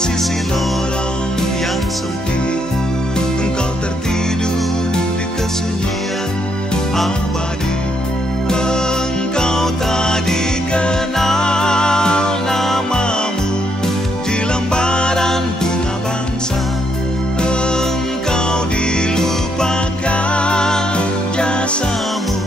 sisi lorong yang sempit. Engkau tertidur di kesunyian abadi. Engkau tak dikenal namamu Di lembaran bunga bangsa. Engkau dilupakan jasamu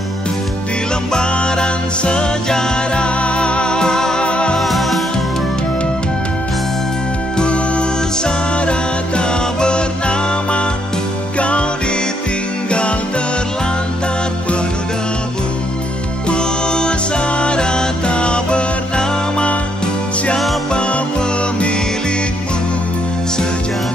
Di lembaran sejarah.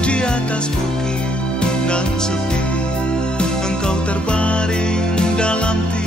di atas bukit dan sepi. Engkau terbaring dalam tidur